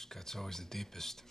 First cut's always the deepest.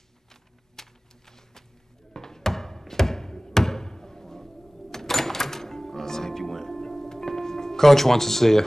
Say if you win. Coach wants to see you.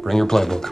Bring your playbook.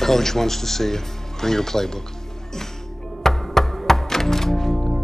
Coach wants to see you. Bring your playbook.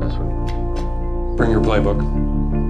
This one. Bring your playbook.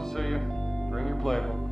office see you. Bring your playbook.